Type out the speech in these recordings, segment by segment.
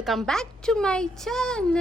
welcome back to my channel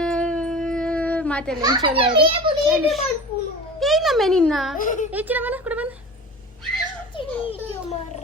ಮಾತೆಲ್ಲ ಎಂಚಲ್ಲ ಏನಮ್ಮ ನಿನ್ನ ಹೆಚ್ಚಿನ ಮನ ಕೂಡ ಬಂದ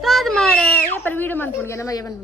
ಕಾದು ಮಾರೆ ಏಪರ ವೀಡಿಯೋ ಮಾಡ್ಕೊಂಡು ನಮ್ಮ ಏವನ್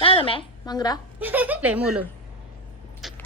ಕಾದಮ್ಮೆ ಮಂಗ್ರ ಲೇ ಮೂಲು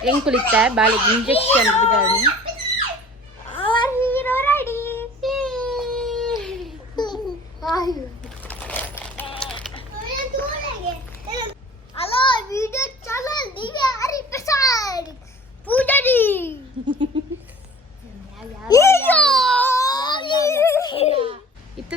ಎಂಕುಲಿತ್ತ ಬಾಲಿಗೆ ಇಂಜೆಕ್ಷನ್ ಬಿದ್ದಾಡಿ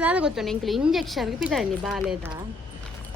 ಇತ್ತದಾದ ಗೊತ್ತುಂಡು ಎಂಕ್ಲು ಇಂಜೆಕ್ಷನ್ ಪಿದಾನಿ ಬಾಲೇದ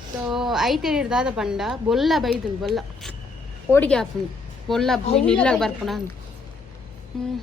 ಸೊ ಐತೆ ಹಿಡ್ದಾದ ಪಂಡ ಬೊಲ್ಲ ಬೈದುಂಡು ಬೊಲ್ಲ. ಓಡಿಗೆ ಹಾಪುಂಡು ಬೊಲ್ಲ ಇಲ್ಲ ಬರ್ಪುಣ ಹ್ಮ್.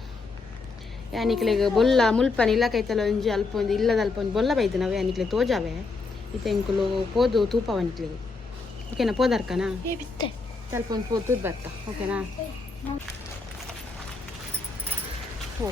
ಯಾನಿಕ್ಲೆಗ್ ಬೊಲ್ಲ ಮುಲ್ಪನ ಇಲ್ಲ ಕೈತಲ ಒಂಜಿ ಅಲ್ಪ ಒಂದು ಇಲ್ಲದ ಅಲ್ಪ ಒಂದು ಬೊಲ್ಲ ಬೈದು ನಾವೇ ಯಾನಿಕ್ಲೆ ತೋಜಾವೆ. ಇತ್ತೆ ಇಂಕ್ಲು ಪೋದು ತೂಪವನಿಕ್ಲೆಗ್ ಓಕೆನಾ ಪೋದರ್ಕನಾ? ಸ್ವಲ್ಪ ಒಂದು ಪೋದು ಬರ್ತಾ ಓಕೆನಾ? ಓ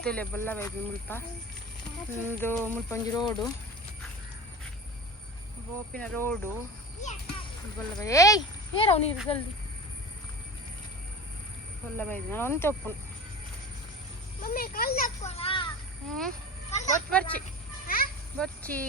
ಇಲ್ಲೆತ್ತಲೆ ಬೊಲ್ಲ ಬೈದು ಮುಲ್ಪ ಒಂದು ಮುಲ್ಪೊಂಜಿ ರೋಡು ಗೋಪಿನ ರೋಡು ಬೊಲ್ಲ ಬೈ ಏಯ್ ಏರವು ನೀರು ಜಲ್ದಿ ಬೊಲ್ಲ ಬೈದು ನಾನು ಒಂದು ತಪ್ಪು ಮಮ್ಮಿ ಕಲ್ಲಾಕೋರಾ ಹ್ಞೂ ಬೊಚ್ಚಿ ಬರ್ಚಿ ಬೊಚ್ಚಿ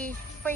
ಪೈ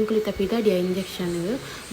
ಇಂಕ್ಲಿತ ಪಿದಾಡಿಯ ಇಂಜೆಕ್ಷನ್.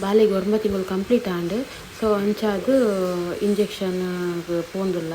ಬಾಲೆಗೆ ಒಂಬತ್ತು ತಿಂಗಳು ಕಂಪ್ಲೀಟ್ ಆಂಡ್ ಸೊ ಅಂಚಾದು ಇಂಜೆಕ್ಷನ್ ಪೋಂದುಲ್ಲ.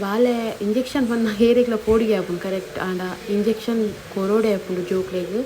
ಬಾಲೆ ಇಂಜೆಕ್ಷನ್ ಬಂದ ಹೇರಿಗ್ಲ ಪೋಡಿಗೆ ಆಪುಂಡು ಕರೆಕ್ಟ್ ಆಂಡ ಇಂಜೆಕ್ಷನ್ ಕೊರೋಡೆ ಆಪುಂಡು ಜೋಕ್ಲೆಗ್.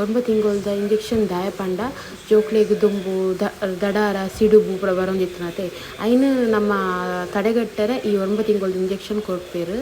ಒಂಬತ್ತು ತಿಂಗೊಲ್ದ ಇಂಜೆಕ್ಷನ್ ದಾಯ ಪಂಡ ಜೋಕ್ಲೆಗ್ ದುಂಬು ದಡಾರ, ಸಿಡುಬು ಪೂರ ಬರೋಂದಿತ್ತನತೆ ಐನ್ ನಮ್ಮ ತಡೆಗಟ್ಟರೆ ಈ ಒಂಬತ್ತು ತಿಂಗೊಲ್ದ ಇಂಜೆಕ್ಷನ್ ಕೊಡ್ಪೇರು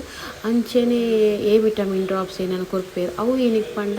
ಅಂಚೆನೆ ಎ ವಿಟಮಿನ್ ಡ್ರಾಪ್ಸ್ ಏನನ್ನು ಕೊಡ್ಪೇರು ಅವು ಏನಕ್ಕೆ ಪಂಡ,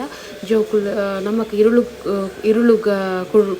ಜೋಕುಲ್ ನಮಕ್ ಇರುಳು ಇರುಳು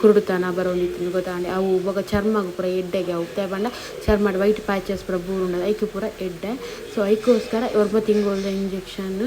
ಕುರುಡುತನ ಬರೊಂದಿತ್ತು ಗೊತ್ತಾಂಡೆ. ಅವು ಬೊಗ ಚರ್ಮಗ ಪೂರ ಎಡ್ಡೆಗೆ ಅವು ಪಂಡ. ಚರ್ಮಡ್ ವೈಟ್ ಪ್ಯಾಚಸ್ ಪೂರ ಬೂರು ಉಂಡದು ಐಕೆ ಪೂರ ಎಡ್ಡೆ. ಸೊ ಐಕೋಸ್ಕರ ಒರ್ಬ ತಿಂಗೊಳ್ದ ಇಂಜೆಕ್ಷನ್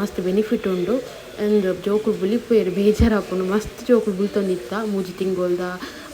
ಮಸ್ತ್ ಬೆನಿಫಿಟ್ ಉಂಡು ಅಂದ್ ಜೋಕುಲು ಬುಲಿಪೇರು ಬೇಜಾರಾಪುಂಡು ಮಸ್ತ್ ಜೋಕುಲು ಬುಲ್ತೊಂದಿತ್ತ ಮೂಜಿ ತಿಂಗೊಳ್ದ,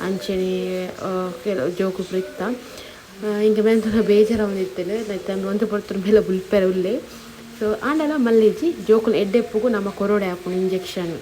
ಅಂಚನೆ ಪೂರ ಇತ್ತ. ಇಂಕ ಮೆಂತನ ಬೇಜಾರಾವನಿತ್ತೇನೆ ನಾನು ಒಂದು ಪಡ್ತರ ಮೇಲೆ ಬುಲ್ಪೆರ ಉಲ್ಲೆ. ಸೊ ಆಂಡಲ ಮಲ್ಲಿಜಿ ಜೋಕುಲು ಎಡ್ಡೆಪ್ಪುಗು ನಮ್ಮ ಕೊರೋಡೆ ಹಾಕೊಂಡು ಇಂಜೆಕ್ಷನ್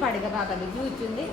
పాడిగా బాగా చూచుంది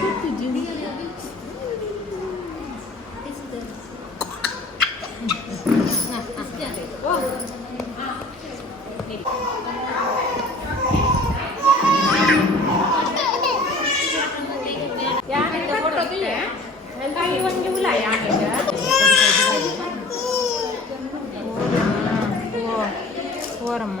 ಓರಮ್ಮ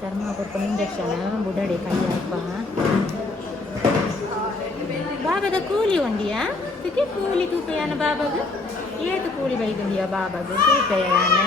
ಚರ್ಮ ಕೊಡ್ಕೊಂಡು ಇಂಜೆಕ್ಷನ್ ಬುಡಡಿ ಕೈ ಅಪ್ಪ ಬಾಬದ ಕೂಲಿ ಒಂದಿಯಾ ತುಕಿ ಕೂಲಿ ತೂಪಯಾನ ಬಾಬದು ಏತು ಕೂಲಿ ಬೈದುಂದಿಯ ಬಾಬದು ತೂಪಯಾನ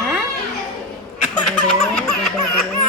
ಬುಡಡೆ ಬುಡಡೆ ಬುಡಡೆ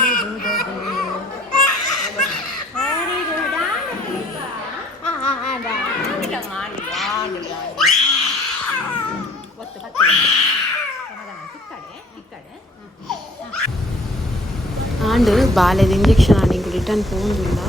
ಆಂಡ್ ಬಾಲೆದ ಇಂಜೆಕ್ಷನ್ ಆಗಿ ರಿಟರ್ನ್ ಪೋವೊಂದುಲ್ಲ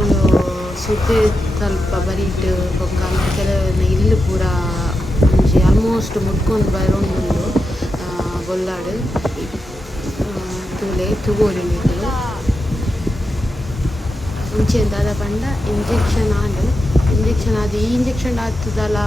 ಒಂದು ಸುದ್ದಿ ಸ್ವಲ್ಪ ಬರೀಟ್ ಬೊಕ್ಕ ಕೆಲವು ಇಲ್ಲು ಪೂರ ಒಂಜಿ ಆಲ್ಮೋಸ್ಟ್ ಮುಟ್ಕೊಂಡು ಬರೋಂದು ಬೊಲ್ಲಾಡು ತೂಲೆ ತುಗೋರಿ ನೀರು ಮುಂಚೆ ಎಂತಾದ ಪಂಡ ಇಂಜೆಕ್ಷನ್ ಆಂಡ್. ಇಂಜೆಕ್ಷನ್ ಆದ, ಈ ಇಂಜೆಕ್ಷನ್ ಆಗ್ತದಲ್ಲ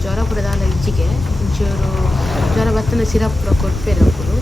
ಜ್ವರ ಪುರದಾಲ ಇಜ್ಜಿಗೆ ಒಂಚೂರು ಜ್ವರ ಬತ್ತನ ಸಿರಪ್ ಪೂರ ಕೊಡ್ಪೇರು ಅಕ್ಕರು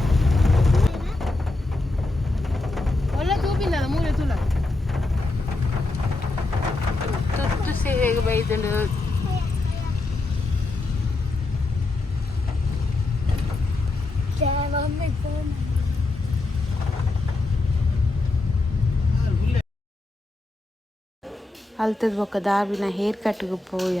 ಅಲ್ತದ ಒಕ್ಕ ದಾಬಿ ನಾ ಹೇರ್ ಕಟ್ಗೆ ಪೋಯ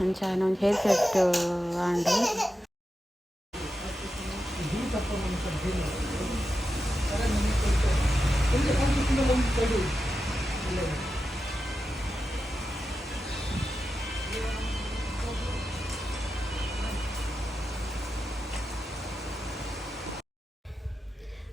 ಅಂಚ ಒಂದು hair cut and Thank you.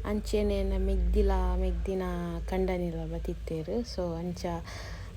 ಅಂಚೆನೆ ಮೆಗ್ದಿಲ ಮೆಗ್ದಿನ ಕಂಡನಿಲ ಬತ್ತಿತ್ತೇರು. ಸೊ ಅಂಚ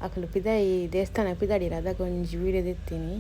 ಅಕುಲು ಪಿದಾಯಿ, ದೇವಸ್ಥಾನ ಪಿದಾಡಿರ ಅದಕ್ಕೆ ಒಂಜಿ ವೀಡಿಯೋ ದಿತ್ತೀನಿ.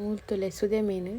ಮೂಲ್ತುಲೆ ಸುದೆ ಮೀನು.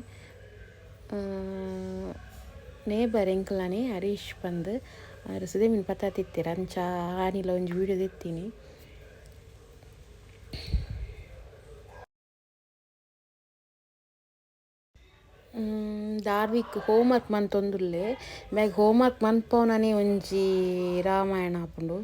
ನೇಬರ್ ಎಂಕ್ಲಾನೆ ಹರೀಶ್ ಪಂದ್. ಆರು ಸುದೆ ಮೀನು ಪತ್ತಾತಿತ್ತೀರ ಅಂಚ ಆನಿಲ ಒಂಜಿ ವೀಡಿಯೋ ದೆತ್ತೀನಿ ದಾರ್ವಿಕ್ ಹೋಮ್ವರ್ಕ್ ಮಂತೊಂದುಲ್ಲೆ ಬ್ಯಾಗ್ ಹೋಮ್ವರ್ಕ್ ಮನ್ಪವನನೆ ಒಂಜಿ ರಾಮಾಯಣ ಆಪುಂಡು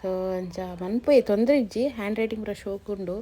ಸೊ ಅಂಚ ಮನ್ಪೊಯೆ ತೊಂದರೆ ಇಜ್ಜಿ ಹ್ಯಾಂಡ್ ರೈಟಿಂಗ್ ಪೂರ ಶೋಕುಂಡು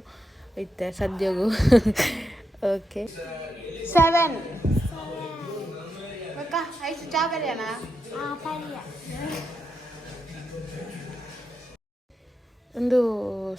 ಇತ್ತೆ ಸದ್ಯಗು ಓಕೆ ಸೆವೆನ್ ಒಂದು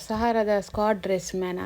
ಸಹಾರದ ಸ್ಕಾಡ್ ಡ್ರೆಸ್ ಮ್ಯಾನ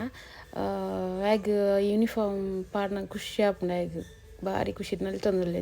ವ್ಯಾಗ್ ಯೂನಿಫಾರ್ಮ್ ಪಾಡ್ನ ಖುಷಿ ಆಪುಂಡು ಆಗ ಬಾರಿ ಖುಷಿ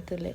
ತುಲೆ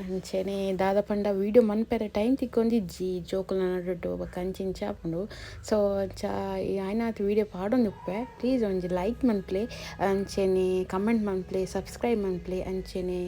ಅಂಚೆನೆ ದಾದ ಪಂಡ ವೀಡಿಯೋ ಮನ್ಪೆರೆ ಟೈಮ್ ತಿಕ್ಕೊಂದಿಜ್ಜಿ ಜೋಕುಲ್ನ ನಡುಟು ಬೊಕ ಅಂಚಿಂಚ ಆಪುಂಡು ಸೊ ಅಂಚ ಈ ಆಯ್ನಾತ್ ವೀಡಿಯೋ ಪಾಡೊಂದುಪ್ಪೆ ಪ್ಲೀಸ್ ಒಂಜಿ ಲೈಕ್ ಮನ್ಪ್ಲೆ ಅಂಚೆನೆ ಕಮೆಂಟ್ ಮನ್ಪ್ಲೆ ಸಬ್ಸ್ಕ್ರೈಬ್ ಮನ್ಪ್ಲೆ ಅಂಚೆನೆ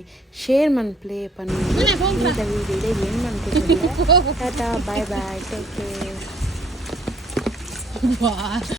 ಶೇರ್ ಮನ್ಪ್ಲೆ ಪನ್ ವೀಡಿಯೋ ಇದೆ ಏನು ಮನ್ಪೆ tata bye bye take care